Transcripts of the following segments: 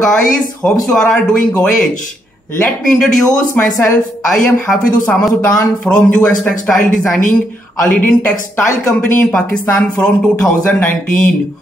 guys, hopes you are all doing great. Let me introduce myself. I am Hafiz Usama Sultan from US Textile Designing, a leading textile company in Pakistan from 2019.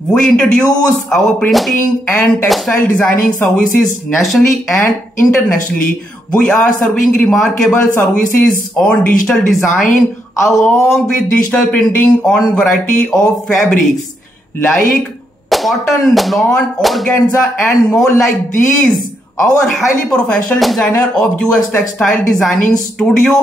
We introduce our printing and textile designing services nationally and internationally. We are serving remarkable services on digital design along with digital printing on variety of fabrics like cotton, lawn, organza and more like these. Our highly professional designer of US Textile Designing Studio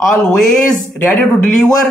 always ready to deliver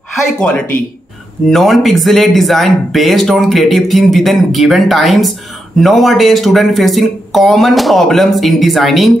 high quality. Non-pixelate design based on creative things within given times. Nowadays student facing common problems in designing.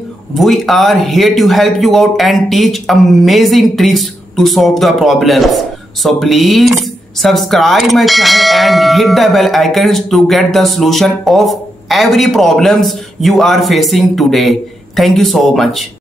We are here to help you out and teach amazing tricks to solve the problems. So please subscribe my channel and hit the bell icons to get the solution of every problems you are facing today. Thank you so much.